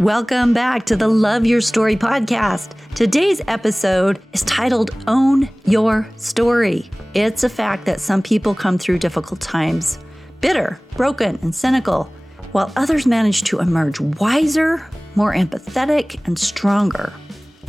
Welcome back to the Love Your Story podcast. Today's episode is titled Own Your Story. It's a fact that some people come through difficult times bitter, broken, and cynical, while others manage to emerge wiser, more empathetic, and stronger.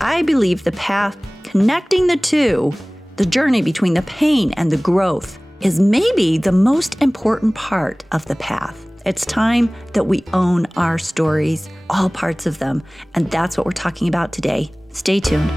I believe the path connecting the two, the journey between the pain and the growth, is maybe the most important part of the path. It's time that we own our stories, all parts of them, and that's what we're talking about today. Stay tuned.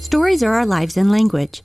Stories are our lives in language.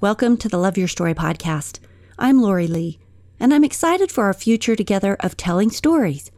Welcome to the Love Your Story podcast. I'm Lori Lee, and I'm excited for our future together of telling stories,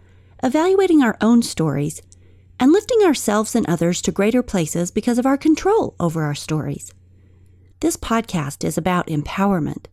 evaluating our own stories, and lifting ourselves and others to greater places because of our control over our stories. This podcast is about empowerment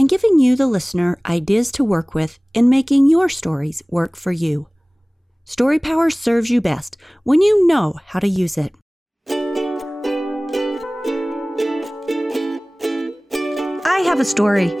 and giving you, the listener, ideas to work with in making your stories work for you. Story Power serves you best when you know how to use it. I have a story.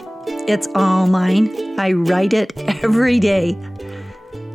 It's all mine. I write it every day.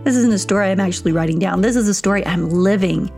This isn't a story I'm actually writing down. This is a story I'm living.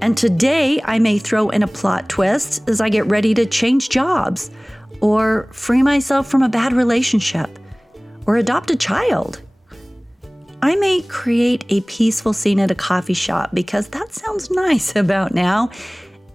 And today I may throw in a plot twist as I get ready to change jobs or free myself from a bad relationship, or adopt a child. I may create a peaceful scene at a coffee shop because that sounds nice about now.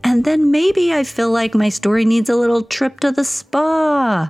And then maybe I feel like my story needs a little trip to the spa.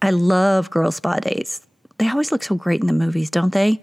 I love girl spa days. They always look so great in the movies, don't they?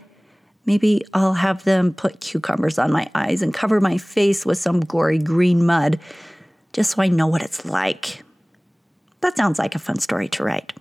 Maybe I'll have them put cucumbers on my eyes and cover my face with some gory green mud just so I know what it's like. That sounds like a fun story to write.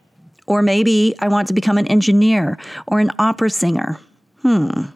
Or maybe I want to become an engineer or an opera singer. Hmm,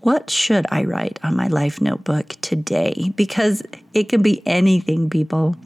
what should I write on my life notebook today? Because it can be anything, people.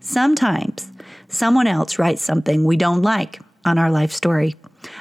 Sometimes someone else writes something we don't like on our life story.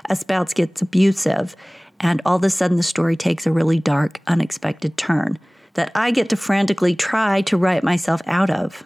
A spouse gets abusive, and all of a sudden the story takes a really dark, unexpected turn that I get to frantically try to write myself out of.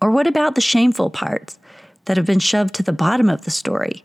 Or what about the shameful parts? That have been shoved to the bottom of the story.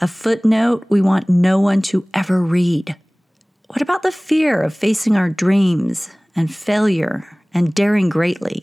A footnote we want no one to ever read. What about the fear of facing our dreams and failure and daring greatly?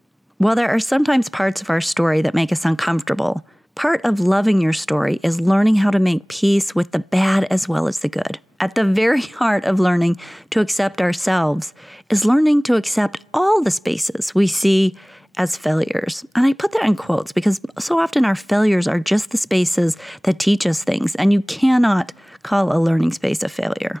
While there are sometimes parts of our story that make us uncomfortable, part of loving your story is learning how to make peace with the bad as well as the good. At the very heart of learning to accept ourselves is learning to accept all the spaces we see as failures. And I put that in quotes because so often our failures are just the spaces that teach us things, and you cannot call a learning space a failure.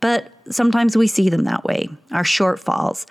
But sometimes we see them that way our shortfalls.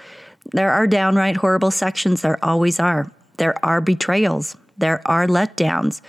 There are downright horrible sections, there always are. There are betrayals, there are letdowns.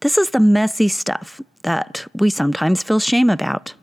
This is the messy stuff that we sometimes feel shame about.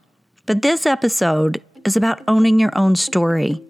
But this episode is about owning your own story.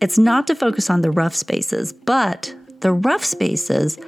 It's not to focus on the rough spaces, but the rough spaces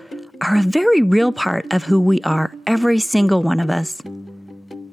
are a very real part of who we are, every single one of us.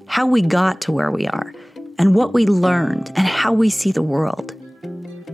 How we got to where we are, and what we learned, and how we see the world.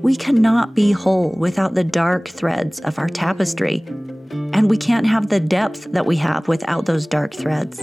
We cannot be whole without the dark threads of our tapestry, and we can't have the depth that we have without those dark threads.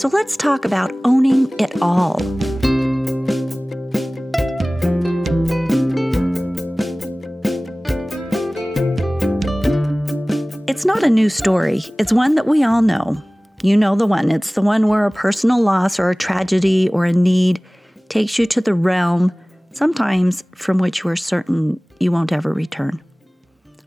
So let's talk about owning it all. It's not a new story, it's one that we all know. You know the one. It's the one where a personal loss or a tragedy or a need takes you to the realm, sometimes from which you are certain you won't ever return.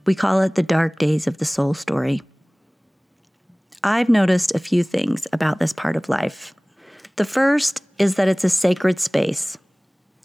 We call it the dark days of the soul story. I've noticed a few things about this part of life. The first is that it's a sacred space.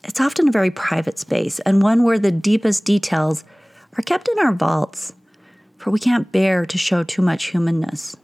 It's often a very private space and one where the deepest details are kept in our vaults for we can't bear to show too much humanness.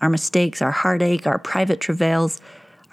Our mistakes, our heartache, our private travails,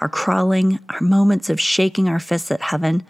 our crawling, our moments of shaking our fists at heaven,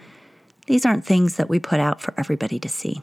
these aren't things that we put out for everybody to see.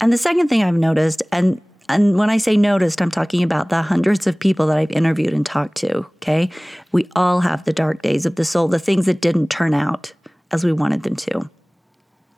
And the second thing I've noticed, and and when I say noticed, I'm talking about the hundreds of people that I've interviewed and talked to, okay? We all have the dark days of the soul, the things that didn't turn out as we wanted them to.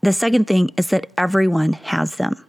The second thing is that everyone has them.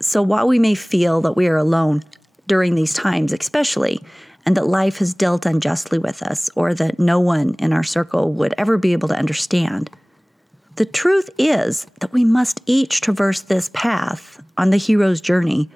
So while we may feel that we are alone during these times, especially, and that life has dealt unjustly with us, or that no one in our circle would ever be able to understand, The truth is that we must each traverse this path on the hero's journey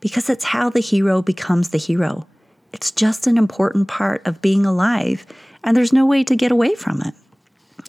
because it's how the hero becomes the hero. It's just an important part of being alive, and there's no way to get away from it.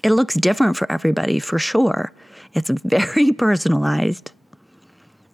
It looks different for everybody, for sure. It's very personalized.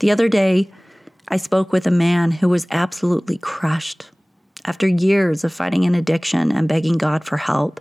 The other day, I spoke with a man who was absolutely crushed after years of fighting an addiction and begging God for help,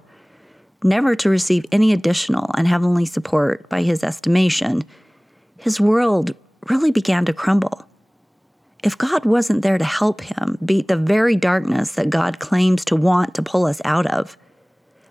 never to receive any additional and heavenly support by his estimation. His world really began to crumble. If God wasn't there to help him beat the very darkness that God claims to want to pull us out of,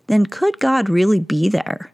then could God really be there?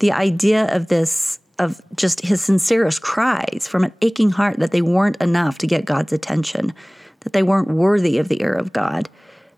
The idea of this, of just his sincerest cries from an aching heart that they weren't enough to get God's attention, that they weren't worthy of the ear of God,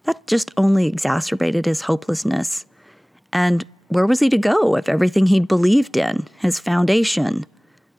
that just only exacerbated his hopelessness. And where was he to go if everything he'd believed in, his foundation,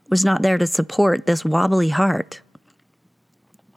was not there to support this wobbly heart?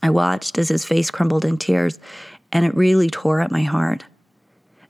I watched as his face crumbled in tears, and it really tore at my heart.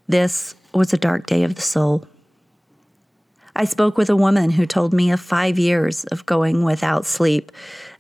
This was a dark day of the soul. I spoke with a woman who told me of five years of going without sleep.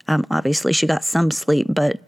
Um, obviously, she got some sleep, but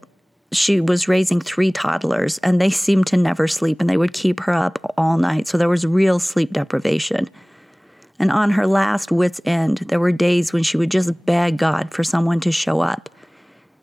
she was raising three toddlers and they seemed to never sleep and they would keep her up all night. So there was real sleep deprivation. And on her last wit's end, there were days when she would just beg God for someone to show up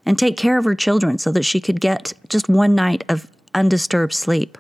and take care of her children so that she could get just one night of undisturbed sleep.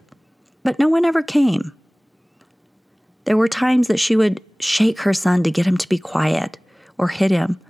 But no one ever came. There were times that she would shake her son to get him to be quiet or hit him.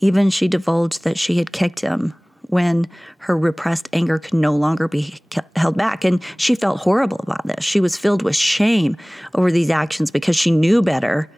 Even she divulged that she had kicked him when her repressed anger could no longer be held back. And she felt horrible about this. She was filled with shame over these actions because she knew better,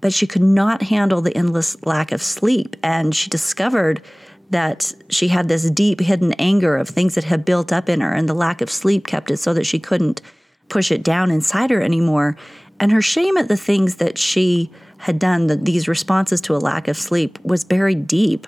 but she could not handle the endless lack of sleep. And she discovered that she had this deep hidden anger of things that had built up in her, and the lack of sleep kept it so that she couldn't push it down inside her anymore. And her shame at the things that she had done, the, these responses to a lack of sleep, was buried deep.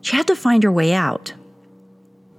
She had to find her way out.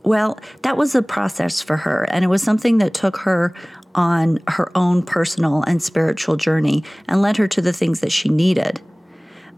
Well, that was a process for her, and it was something that took her on her own personal and spiritual journey and led her to the things that she needed.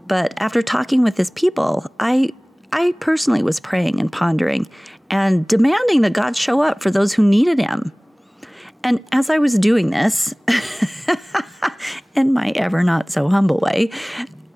But after talking with his people, I I personally was praying and pondering and demanding that God show up for those who needed him. And as I was doing this, in my ever not so humble way,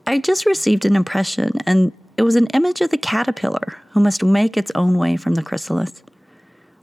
I just received an impression and it was an image of the caterpillar who must make its own way from the chrysalis,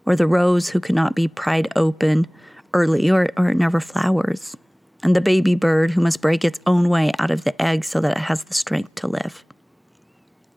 or the rose who cannot be pried open early or, or it never flowers, and the baby bird who must break its own way out of the egg so that it has the strength to live.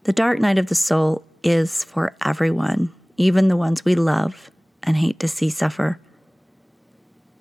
The dark night of the soul is for everyone, even the ones we love and hate to see suffer.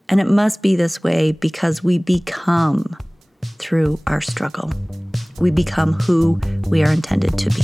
And it must be this way because we become through our struggle we become who we are intended to be.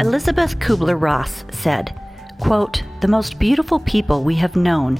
Elizabeth Kubler-Ross said, quote, "The most beautiful people we have known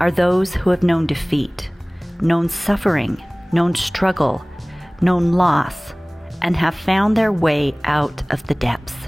are those who have known defeat, known suffering, known struggle, known loss, and have found their way out of the depths.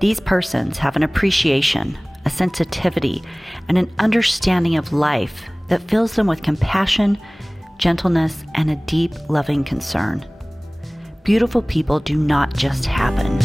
These persons have an appreciation, a sensitivity, and an understanding of life that fills them with compassion, gentleness, and a deep, loving concern. Beautiful people do not just happen.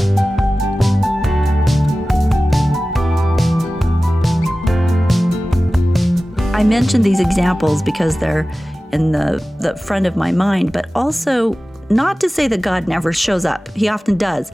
I mentioned these examples because they're in the, the front of my mind, but also not to say that God never shows up. He often does.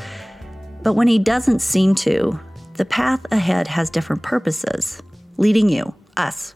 But when He doesn't seem to, the path ahead has different purposes, leading you, us,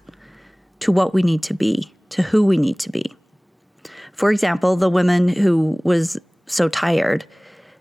to what we need to be, to who we need to be. For example, the woman who was so tired,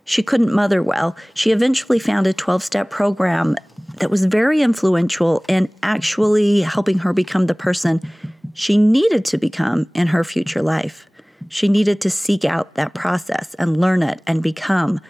she couldn't mother well. She eventually found a 12 step program that was very influential in actually helping her become the person she needed to become in her future life. She needed to seek out that process and learn it and become.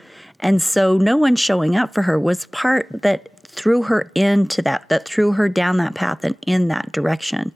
And so, no one showing up for her was part that threw her into that, that threw her down that path and in that direction.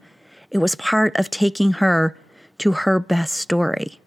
It was part of taking her to her best story.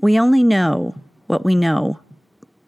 We only know what we know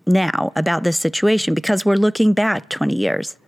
now about this situation because we're looking back 20 years.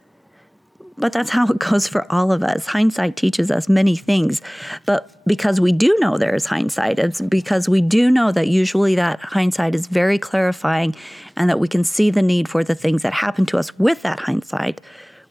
But that's how it goes for all of us. Hindsight teaches us many things. But because we do know there is hindsight, it's because we do know that usually that hindsight is very clarifying and that we can see the need for the things that happen to us with that hindsight.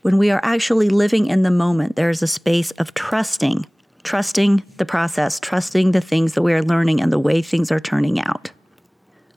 When we are actually living in the moment, there is a space of trusting, trusting the process, trusting the things that we are learning and the way things are turning out.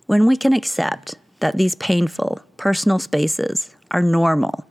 When we can accept that these painful, personal spaces are normal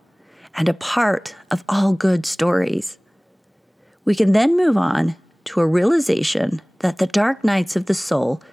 and a part of all good stories. We can then move on to a realization that the dark nights of the soul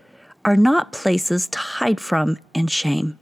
are not places to hide from in shame.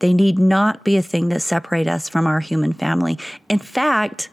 They need not be a thing that separate us from our human family. In fact,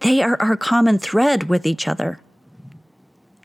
they are our common thread with each other.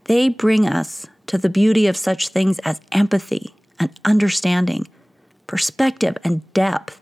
They bring us to the beauty of such things as empathy and understanding, perspective and depth,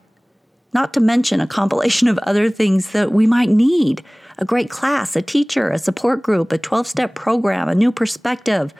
not to mention a compilation of other things that we might need a great class, a teacher, a support group, a 12 step program, a new perspective,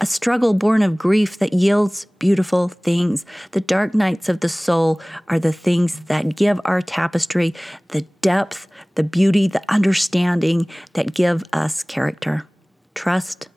a struggle born of grief that yields beautiful things. The dark nights of the soul are the things that give our tapestry the depth, the beauty, the understanding that give us character. Trust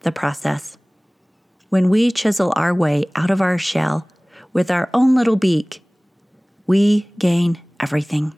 the process. When we chisel our way out of our shell with our own little beak, we gain everything.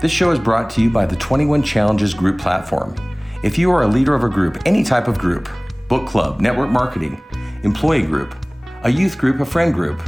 This show is brought to you by the 21 Challenges Group platform. If you are a leader of a group, any type of group, book club, network marketing, employee group, a youth group, a friend group,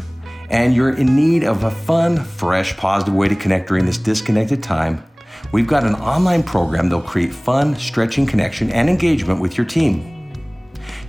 and you're in need of a fun, fresh, positive way to connect during this disconnected time, we've got an online program that'll create fun, stretching connection and engagement with your team.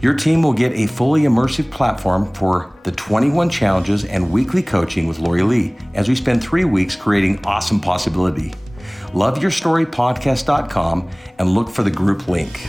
Your team will get a fully immersive platform for the 21 challenges and weekly coaching with Lori Lee as we spend three weeks creating awesome possibility. LoveYourStoryPodcast.com and look for the group link.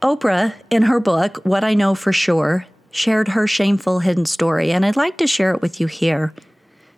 Oprah, in her book, What I Know for Sure, shared her shameful hidden story, and I'd like to share it with you here.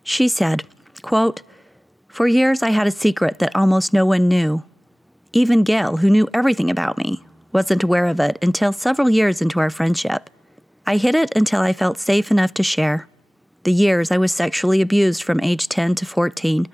She said, quote, For years I had a secret that almost no one knew. Even Gayle, who knew everything about me, wasn't aware of it until several years into our friendship. I hid it until I felt safe enough to share. The years I was sexually abused from age 10 to 14,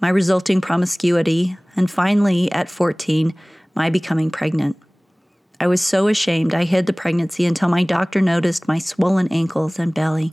my resulting promiscuity, and finally, at 14, my becoming pregnant. I was so ashamed I hid the pregnancy until my doctor noticed my swollen ankles and belly.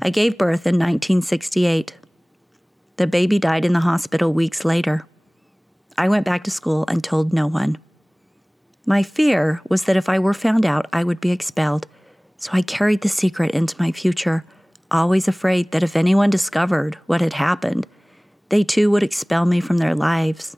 I gave birth in 1968. The baby died in the hospital weeks later. I went back to school and told no one. My fear was that if I were found out, I would be expelled, so I carried the secret into my future, always afraid that if anyone discovered what had happened, they too would expel me from their lives.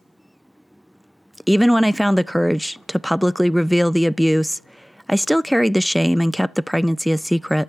Even when I found the courage to publicly reveal the abuse, I still carried the shame and kept the pregnancy a secret.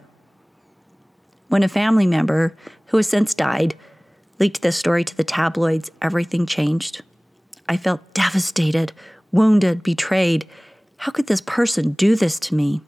When a family member, who has since died, leaked this story to the tabloids, everything changed. I felt devastated, wounded, betrayed. How could this person do this to me?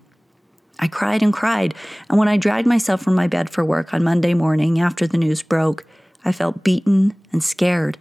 I cried and cried, and when I dragged myself from my bed for work on Monday morning after the news broke, I felt beaten and scared.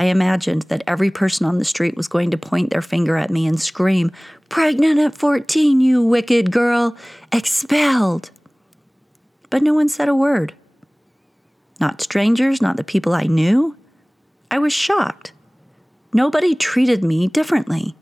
I imagined that every person on the street was going to point their finger at me and scream, Pregnant at 14, you wicked girl! Expelled! But no one said a word. Not strangers, not the people I knew. I was shocked. Nobody treated me differently.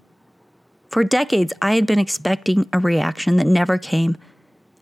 For decades, I had been expecting a reaction that never came,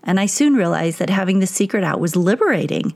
and I soon realized that having the secret out was liberating.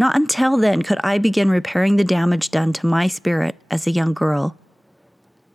Not until then could I begin repairing the damage done to my spirit as a young girl.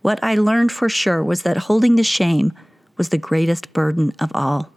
What I learned for sure was that holding the shame was the greatest burden of all.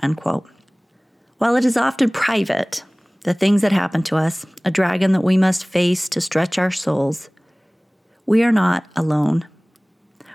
Unquote. While it is often private, the things that happen to us, a dragon that we must face to stretch our souls, we are not alone.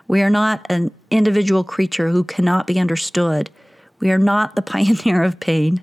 We are not an individual creature who cannot be understood. We are not the pioneer of pain.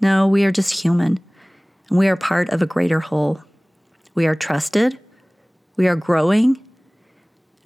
No, we are just human and we are part of a greater whole. We are trusted, we are growing,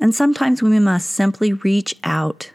and sometimes we must simply reach out,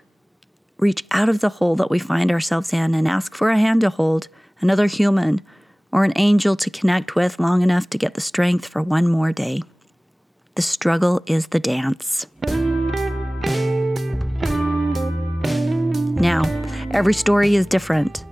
reach out of the hole that we find ourselves in and ask for a hand to hold, another human, or an angel to connect with long enough to get the strength for one more day. The struggle is the dance. Now, every story is different.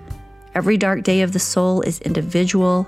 Every dark day of the soul is individual.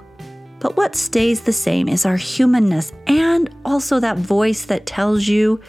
But what stays the same is our humanness and also that voice that tells you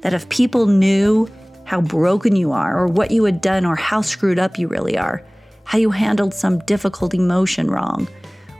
that if people knew how broken you are, or what you had done, or how screwed up you really are, how you handled some difficult emotion wrong,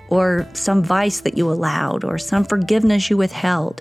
or some vice that you allowed, or some forgiveness you withheld,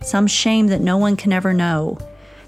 some shame that no one can ever know.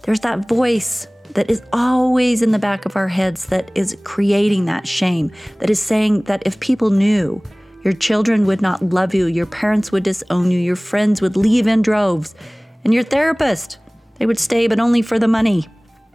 There's that voice that is always in the back of our heads that is creating that shame, that is saying that if people knew, your children would not love you, your parents would disown you, your friends would leave in droves, and your therapist, they would stay, but only for the money.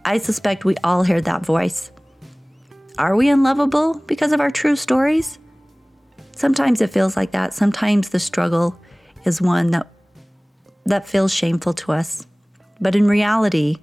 I suspect we all hear that voice. Are we unlovable because of our true stories? Sometimes it feels like that. Sometimes the struggle is one that that feels shameful to us. But in reality,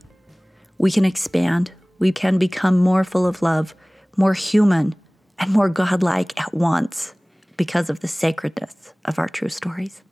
we can expand. We can become more full of love, more human, and more godlike at once because of the sacredness of our true stories.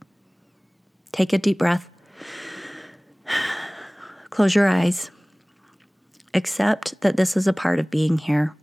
Take a deep breath. Close your eyes. Accept that this is a part of being here.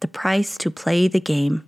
The price to play the game,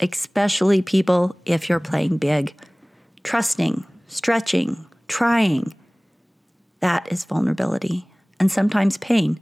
especially people if you're playing big. Trusting, stretching, trying. That is vulnerability and sometimes pain.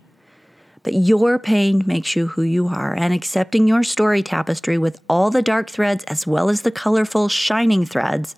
But your pain makes you who you are, and accepting your story tapestry with all the dark threads as well as the colorful, shining threads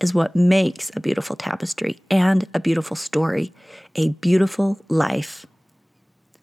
is what makes a beautiful tapestry and a beautiful story, a beautiful life.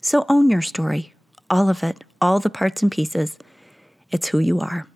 So own your story, all of it, all the parts and pieces. It's who you are.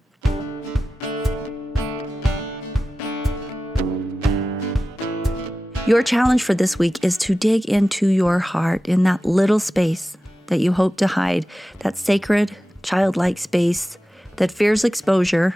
Your challenge for this week is to dig into your heart in that little space that you hope to hide, that sacred, childlike space that fears exposure,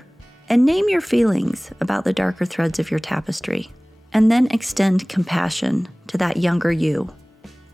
and name your feelings about the darker threads of your tapestry. And then extend compassion to that younger you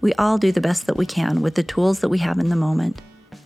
we all do the best that we can with the tools that we have in the moment.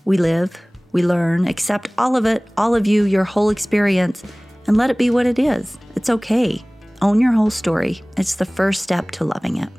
We live, we learn, accept all of it, all of you, your whole experience, and let it be what it is. It's okay. Own your whole story. It's the first step to loving it.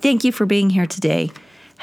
Thank you for being here today.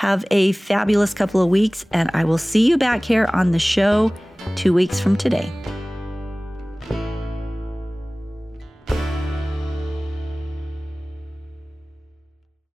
Have a fabulous couple of weeks, and I will see you back here on the show two weeks from today.